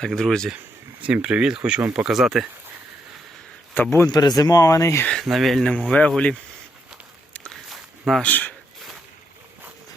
Так, друзі, всім привіт! Хочу вам показати табун перезимований на вільному вегулі. Наш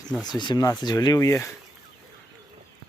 тут у нас 18 голів є.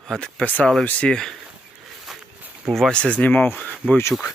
От писали всі. Був Вася знімав бойчук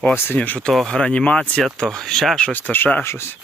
осінню, що то реанімація, то ще щось, то ще щось.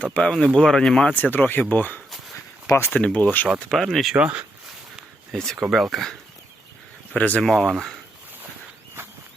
Та певне була реанімація трохи, бо пасти не було що, а тепер нічого. Дивіться, кобелка перезимована.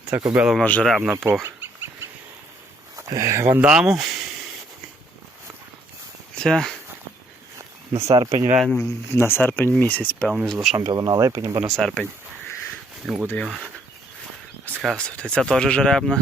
Ця кобила у нас жеребна по е, вандаму. Це на серпень, на серпень місяць, певний з лошам на липень або на серпень. Не буду його розказувати. Ця теж жеребна.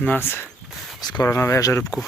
У нас скоро на вижеребку.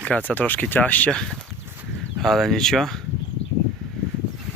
Така ця трошки тяжча, але нічого.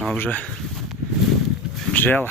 А вже джела.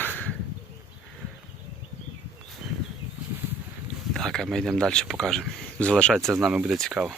Так, а ми йдемо далі покажемо. Залишайтеся з нами, буде цікаво.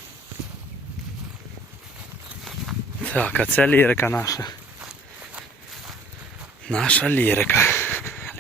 Так, а це лірика наша. Наша лірика.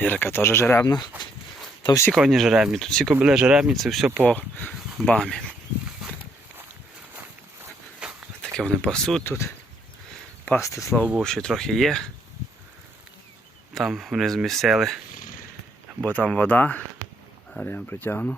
Лірика теж жеребна. Та всі коні жеребні. Тут всі кобили жеребні, це все по бамі. Таке вони пасуть тут. Пасти, слава Богу, ще трохи є. Там вони змісили, бо там вода. Зараз я притягну.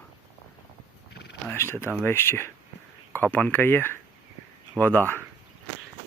А ще там вище копанка є, вода.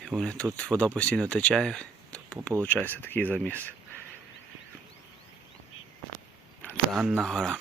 І вони тут вода постійно тече, то виходить такий заміс. Це Анна гора.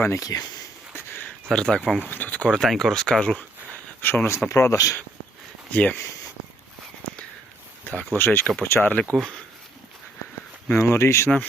Коники. Зараз так вам тут коротенько розкажу, що в нас на продаж є. Так, лошечка по чарліку. Минулорічна.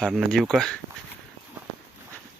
Гарна дівка.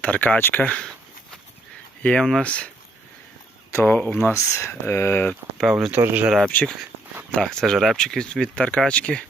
Таркачка є у нас. То у нас е, певний теж жеребчик. Так, це жеребчик від, від таркачки.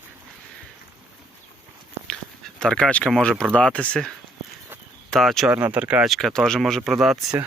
Таркачка може продатися. Та чорна таркачка теж може продатися.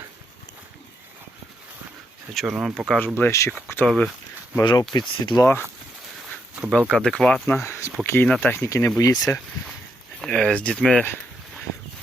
Я чорну вам покажу ближче, хто би бажав під сідло. Кобелка адекватна, спокійна, техніки не боїться. Е, З дітьми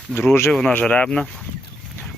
дружив, вона жеребна.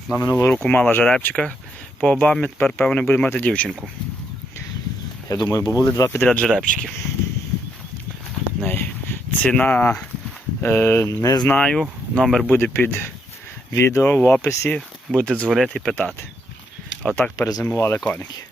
Вона минулого року мала жеребчика по обамі, тепер певне буде мати дівчинку. Я думаю, бо були два підряд жеребчики. Ціна не знаю. Номер буде під відео в описі. Будете дзвонити і питати. Отак перезимували коники.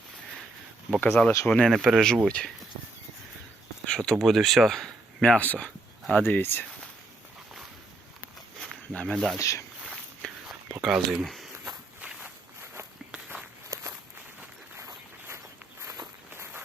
Бо казали, що вони не переживуть. Що то буде все м'ясо. А дивіться. Йдемо далі. Показуємо.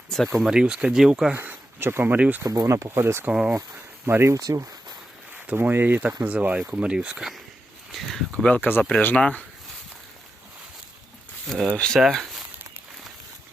Це комарівська дівка. Що комарівська, бо вона походить з комарівців, тому я її так називаю комарівська. Кобелка запряжна. Е, Все.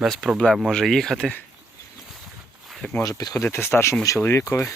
Без проблем може їхати. Як може підходити старшому чоловікові.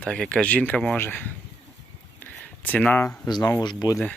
Так яка жінка може. Ціна знову ж буде.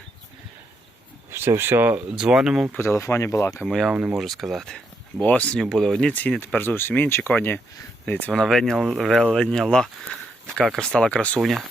Все все дзвонимо, по телефоні балакаємо, я вам не можу сказати. Бо осінню були одні ціни, тепер зовсім інші коні. Дивіться, вона виняла, така стала красуня.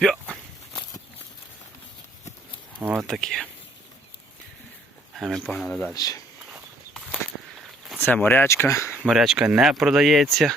Йо! Ось такі. А ми погнали далі. Це морячка. Морячка не продається.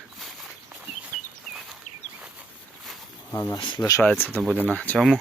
А У нас лишається, то буде на цьому.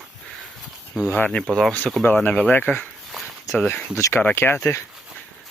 Тут гарні потомства, кобила невелика. Це дочка ракети,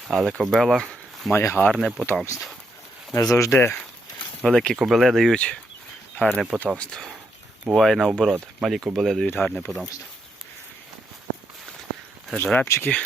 але кобила має гарне потомство. Не завжди великі кобили дають гарне потомство. Буває наоборот, малі кобили дають гарне потомство. Це жеребчики.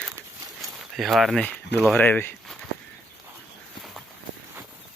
Такий гарний, білогривий.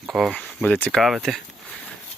Кого буде цікавити,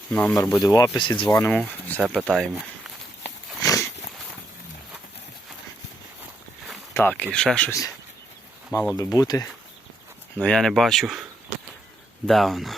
номер буде в описі, дзвонимо, все питаємо. Так, і ще щось мало би бути, але я не бачу, де воно.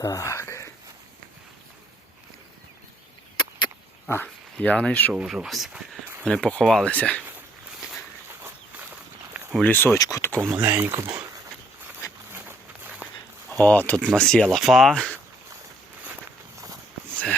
Так. А, Я знайшов вже вас. Вони поховалися. У лісочку такому маленькому. О, тут у нас є лафа. Це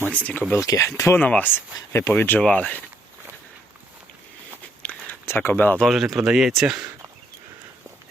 моцні кобилки. Тьфу на вас, ви повідживали. Ця кобила теж не продається.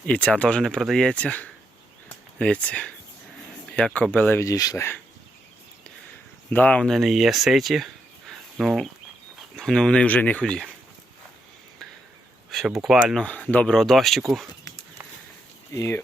І ця теж не продається. Дивіться, як кобили відійшли. Да, вони не є ситі, ну вони, вони вже не худі. Ще буквально доброго дощику. І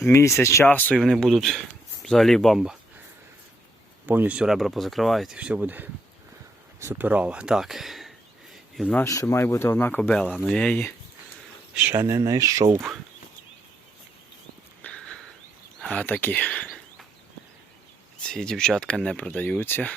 місяць часу і вони будуть взагалі бомба. Повністю ребра позакривають і все буде суперово. Так. І в нас ще має бути одна кобела, але я її ще не знайшов. А такі. Ці дівчатка не продаються.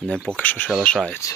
Вони поки що ще лишаються.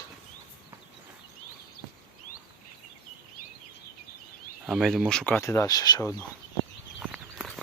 А ми йдемо шукати далі ще одну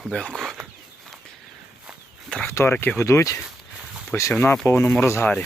кобилку. Тракторики гудуть, посівна в повному розгарі.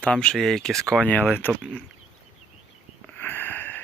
Там ще є якісь коні, але то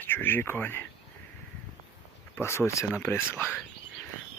чужі коні. Пасуться на присилах.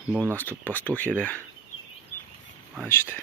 Бо у нас тут пастух іде. Бачите.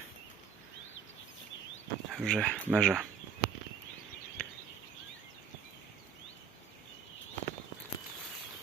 Вже межа.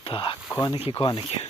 Так, коники, коники.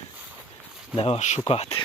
Де вас шукати?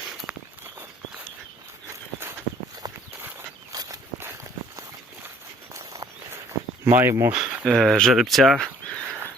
Маємо е, жеребця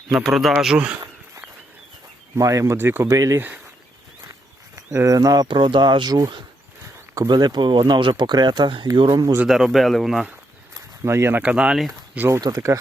на продажу. Маємо дві кобилі е, на продажу. Кобили одна вже покрита Юром, УЗД робили, вона, вона є на каналі, жовта така.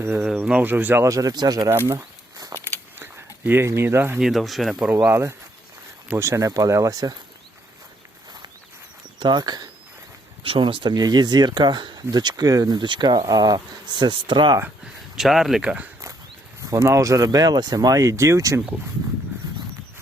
Е, вона вже взяла жеребця, жеребна. Є гніда, гніда ще не порвали, бо ще не палилася. Так. Що в нас там є? Є зірка, дочка, не дочка, а сестра Чарліка. Вона вже ребелася, має дівчинку.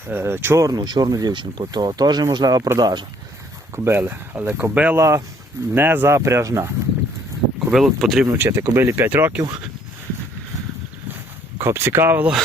Е, чорну, чорну дівчинку, то теж можлива продажа кобили. Але кобила не запряжна. Кобилу потрібно вчити. Кобилі 5 років. Кого б цікавило,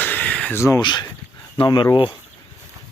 знову ж номер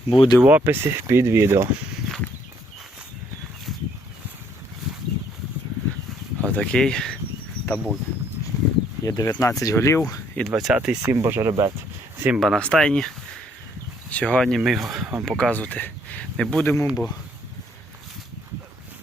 буде в описі під відео. Отакий табун. Є 19 голів і 20-й сімба жеребець. Сімба на стайні. Сьогодні ми його вам показувати не будемо, бо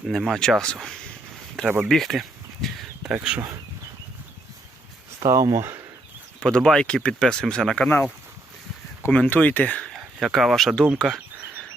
нема часу. Треба бігти. Так що ставимо вподобайки, підписуємося на канал, коментуйте, яка ваша думка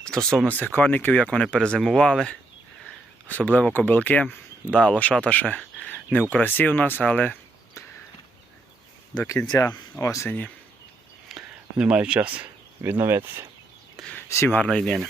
стосовно цих коників, як вони перезимували, особливо кобилки. Да, лошата ще не в красі у нас, але до кінця осені немає мають час відновитися. Всім гарної дні.